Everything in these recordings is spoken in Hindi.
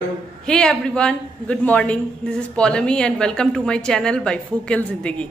Hey one good morning this is Paulami and welcome to my channel by फूकल ज़िंदगी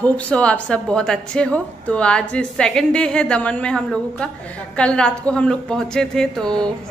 होप सो आप सब बहुत अच्छे हो। तो आज सेकेंड डे है दमन में हम लोगों का। कल रात को हम लोग पहुँचे थे तो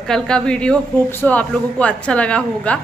कल का वीडियो होप सो आप लोगों को अच्छा लगा होगा।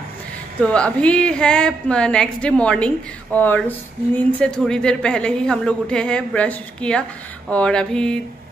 तो अभी है नेक्स्ट डे मॉर्निंग और नींद से थोड़ी देर पहले ही हम लोग उठे हैं ब्रश किया और अभी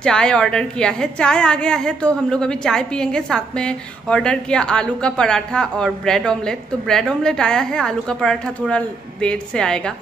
चाय ऑर्डर किया है। चाय आ गया है तो हम लोग अभी चाय पियेंगे, साथ में ऑर्डर किया आलू का पराठा और ब्रेड ऑमलेट तो ब्रेड ऑमलेट आया है, आलू का पराठा थोड़ा देर से आएगा।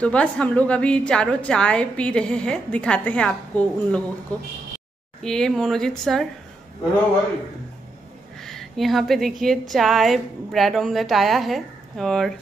तो बस हम लोग अभी चारों चाय पी रहे हैं, दिखाते हैं आपको उन लोगों को। ये मोनोजीत सर। यहाँ पे देखिए चाय ब्रेड ऑमलेट आया है और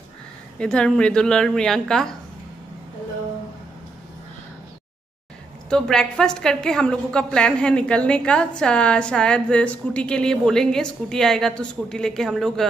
इधर मृदुल और प्रियंका तो ब्रेकफास्ट करके हम लोगों का प्लान है निकलने का। शायद स्कूटी के लिए बोलेंगे। स्कूटी आएगा तो स्कूटी लेके हम लोग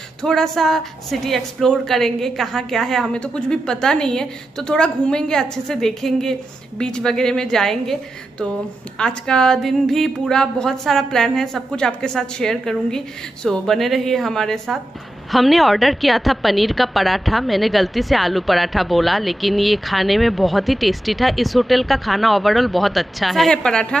थोड़ा सा सिटी एक्सप्लोर करेंगे। कहाँ क्या है, हमें तो कुछ भी पता नहीं है। तो थोड़ा घूमेंगे, अच्छे से देखेंगे बीच वगैरह में जाएँगे। तो आज का दिन भी पूरा बहुत सारा प्लान है। सब कुछ आपके साथ शेयर करूँगी। सो बने रहिए हमारे साथ। हमने ऑर्डर किया था पनीर का पराठा। मैंने गलती से आलू पराठा बोला लेकिन ये खाने में बहुत ही टेस्टी था। इस होटल का खाना ओवरऑल बहुत अच्छा है, है पराठा?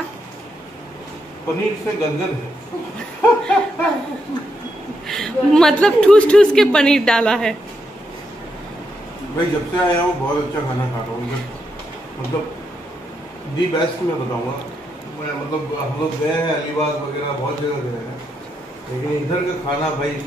पनीर से गंजन मतलब ठूस ठूस के पनीर डाला है। भाई जब से आया हूँ बहुत अच्छा खाना खा रहा हूँ। मतलब दी बेस्ट मैं बताऊँगा। मतलब हम लोग गए हैं अलीबाग वगैरह बहुत जगह गए हैं। लेकिन इधर का खाना भाई ही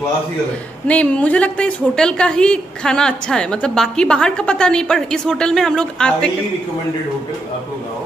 नहीं मुझे लगता है इस होटल का ही खाना अच्छा है। मतलब बाकी बाहर का पता नहीं पर इस होटल में हम लोग आते हैं रिकमेंडेड होटल आप लोग आओ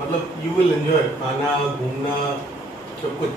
मतलब यू विल एंजॉय खाना घूमना सब कुछ।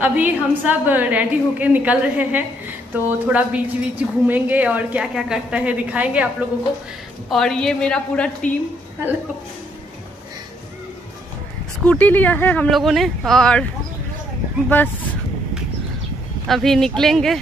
अभी हम सब रेडी होके निकल रहे हैं तो थोड़ा बीच बीच घूमेंगे और क्या क्या करता है दिखाएँगे आप लोगों को। और ये मेरा पूरा टीम हेलो स्कूटी लिया है हम लोगों ने और बस अभी निकलेंगे।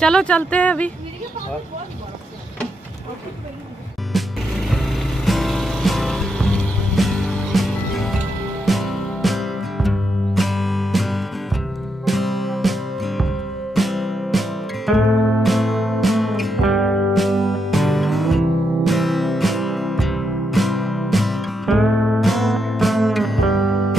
चलो चलते हैं अभी।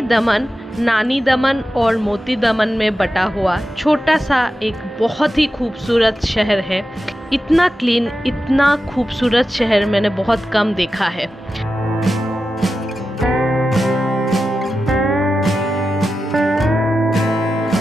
दमन नानी दमन और मोती दमन में बटा हुआ छोटा सा एक बहुत ही खूबसूरत शहर है। इतना क्लीन इतना खूबसूरत शहर मैंने बहुत कम देखा है।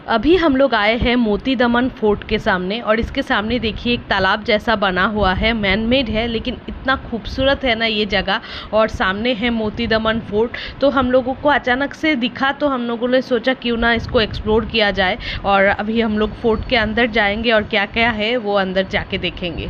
अभी हम लोग आए हैं मोती दमन फोर्ट के सामने और इसके सामने देखिए एक तालाब जैसा बना हुआ है मैन मेड है, लेकिन इतना खूबसूरत है ना ये जगह और सामने है मोती दमन फोर्ट। तो हम लोगों को अचानक से दिखा तो हम लोगों ने सोचा क्यों ना इसको एक्सप्लोर किया जाए और अभी हम लोग फोर्ट के अंदर जाएँगे और क्या क्या है वो अंदर जाके देखेंगे।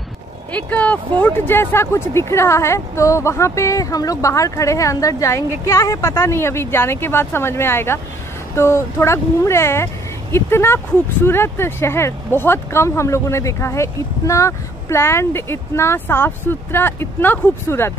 एक फोर्ट जैसा कुछ दिख रहा है तो वहाँ पे हम लोग बाहर खड़े हैं, अंदर जाएँगे। क्या है पता नहीं, अभी जाने के बाद समझ में आएगा। तो थोड़ा घूम रहे हैं। इतना खूबसूरत शहर बहुत कम हम लोगों ने देखा है। इतना प्लैंड इतना साफ़ सुथरा इतना खूबसूरत।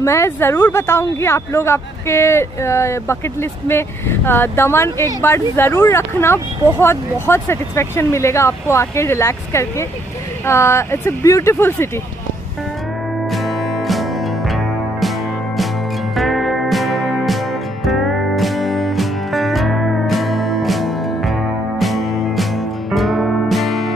मैं ज़रूर बताऊँगी आप लोग आपके बकेट लिस्ट में आ, दमन एक बार ज़रूर रखना। बहुत बहुत सेटिस्फेक्शन मिलेगा आपको आके रिलैक्स करके। इट्स अ ब्यूटीफुल सिटी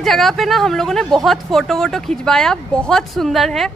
जगह पे ना हम लोगों ने बहुत फ़ोटो वोटो खिंचवाया बहुत सुंदर है।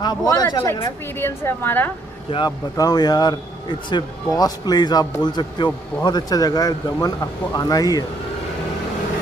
हाँ बहुत, बहुत अच्छा, अच्छा एक्सपीरियंस है। हमारा। क्या बताऊँ यार इट्स ए बॉस प्लेस आप बोल सकते हो बहुत अच्छा जगह है दमन आपको आना ही है।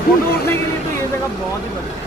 फ़ोटो उठने के लिए तो ये जगह बहुत ही बढ़िया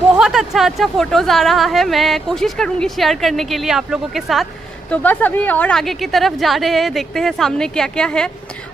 बहुत अच्छा अच्छा फ़ोटोज़ आ रहा है। मैं कोशिश करूँगी शेयर करने के लिए आप लोगों के साथ। तो बस अभी और आगे की तरफ़ जा रहे हैं देखते हैं सामने क्या क्या है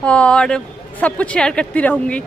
और सब कुछ शेयर करती रहूँगी।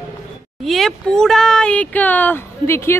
ये पूरा एक देखिए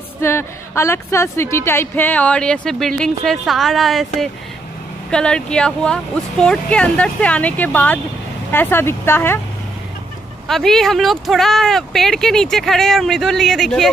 अलग सा सिटी टाइप है और ऐसे बिल्डिंग्स है सारा ऐसे कलर किया हुआ। उस फोर्ट के अंदर से आने के बाद ऐसा दिखता है। अभी हम लोग थोड़ा पेड़ के नीचे खड़े हैं और मृदुल लिए देखिए।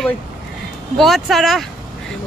बहुत सारा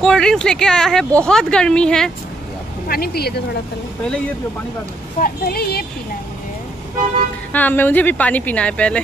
कोल्ड ड्रिंक्स लेके आया है बहुत गर्मी है। पानी पी लेते थोड़ा पहले। पहले ये पियो पानी बाद में। पहले ये पीना है मुझे। हाँ मैं मुझे भी पानी पीना है पहले।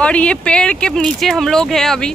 और ये पेड़ के नीचे हम लोग हैं अभी।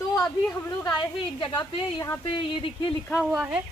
तो अभी हम लोग आए हैं एक जगह पे, यहाँ पे ये देखिए लिखा हुआ है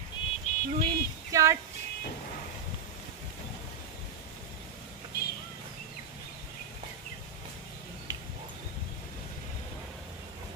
चर्च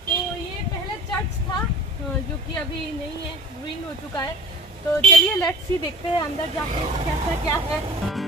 तो ये पहले चर्च था अ, जो कि अभी नहीं है ग्रीन हो चुका है। तो चलिए लेट्स सी देखते हैं अंदर जाके कैसा क्या है।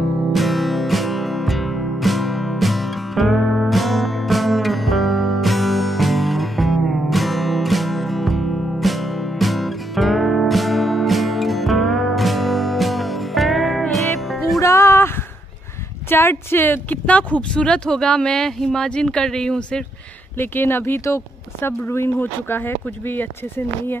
चर्च कितना खूबसूरत होगा, मैं इमेजिन कर रही हूँ सिर्फ़। लेकिन अभी तो सब रुइन हो चुका है, कुछ भी अच्छे से नहीं है।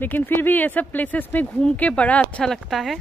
लेकिन फिर भी ये सब प्लेसेस में घूम के बड़ा अच्छा लगता है।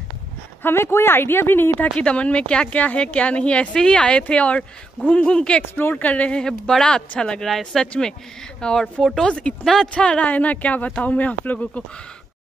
हमें कोई आइडिया भी नहीं था कि दमन में क्या क्या है, क्या नहीं। ऐसे ही आए थे और घूम घूम के एक्सप्लोर कर रहे हैं। बड़ा अच्छा लग रहा है, सच में। और फ़ोटोज़ इतना अच्छा आ रहा है ना, क्या बताऊँ मैं आप लोगों को।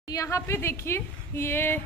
यहाँ पे देखिए, ये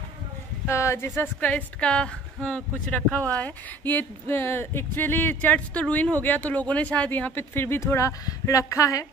जीसस क्राइस्ट का कुछ रखा हुआ है। ये एक्चुअली चर्च तो रुइन हो गया तो लोगों ने शायद यहाँ पे फिर भी थोड़ा रखा है।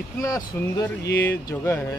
इतना सुंदर ये जगह है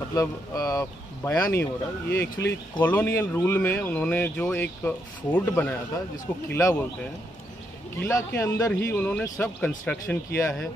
मतलब आ, बयां नहीं हो रहा। ये एक्चुअली कॉलोनियल रूल में उन्होंने जो एक फोर्ट बनाया था जिसको किला बोलते हैं किला के अंदर ही उन्होंने सब कंस्ट्रक्शन किया है।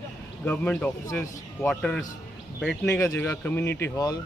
गवर्नमेंट ऑफ़िस क्वार्टर्स बैठने का जगह कम्युनिटी हॉल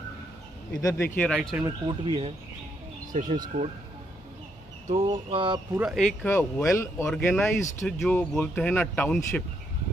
इधर देखिए राइट साइड में कोर्ट भी है सेशंस कोर्ट तो पूरा एक वेल ऑर्गेनाइज्ड जो बोलते हैं ना टाउनशिप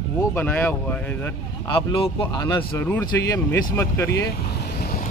वो बनाया हुआ है इधर। आप लोगों को आना ज़रूर चाहिए मिस मत करिए।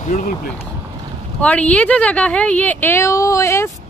ब्यूटीफुल प्लेस और ये जो जगह है, ये A O S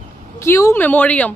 Q memoriam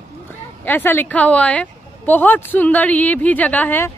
ऐसा लिखा हुआ है। बहुत सुंदर ये भी जगह है।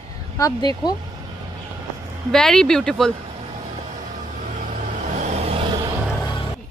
आप देखो। वेरी ब्यूटीफुल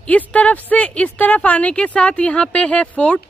इस तरफ़ से, इस तरफ़ आने के साथ यहाँ पे है फोर्ट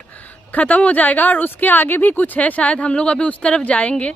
खत्म हो जाएगा और उसके आगे भी कुछ है, शायद हम लोग अभी उस तरफ़ जाएँगे।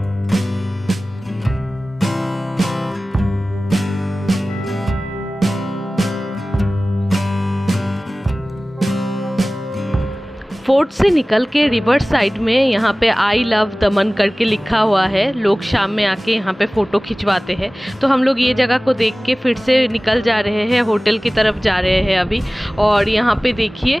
फोर्ट से निकल के रिवर साइड में यहाँ पे आई लव दमन करके लिखा हुआ है। लोग शाम में आके यहाँ पे फ़ोटो खिंचवाते हैं। तो हम लोग ये जगह को देख के फिर से निकल जा रहे हैं, होटल की तरफ़ जा रहे हैं अभी। और यहाँ पे देखिए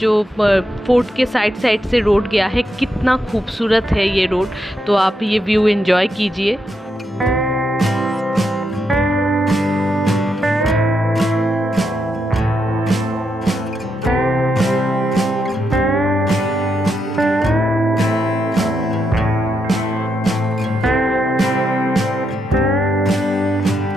जो फोर्ट के साइड साइड से रोड गया है, कितना खूबसूरत है ये रोड। तो आप ये व्यू इन्जॉय कीजिए।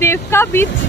देवका बीच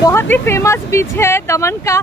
बहुत ही फ़ेमस बीच है दमन का।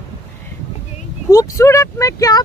खूबसूरत मैं क्या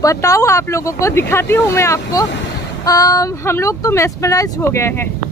बताऊँ आप लोगों को दिखाती हूँ मैं आपको। आ, हम लोग तो मेस्मराइज हो गए हैं हे।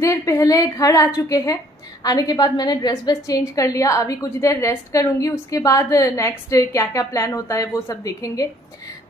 देर पहले घर आ चुके हैं। आने के बाद मैंने ड्रेस वेस चेंज कर लिया। अभी कुछ देर रेस्ट करूँगी। उसके बाद नेक्स्ट क्या क्या प्लान होता है वो सब देखेंगे।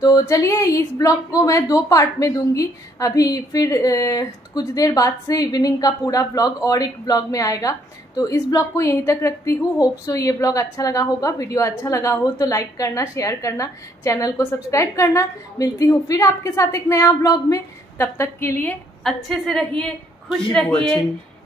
तो चलिए इस ब्लॉग को मैं दो पार्ट में दूँगी। अभी फिर अ, कुछ देर बाद से इवनिंग का पूरा ब्लॉग और एक ब्लॉग में आएगा। तो इस ब्लॉग को यहीं तक रखती हूँ। होप सो ये ब्लॉग अच्छा लगा होगा। वीडियो अच्छा लगा हो तो लाइक करना शेयर करना चैनल को सब्सक्राइब करना। मिलती हूँ फिर आपके साथ एक नया ब्लॉग में। तब तक के लिए अच्छे से रहिए। खुश रहिए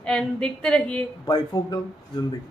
एंड देखते रहिए। बाइफोकल ज़िंदगी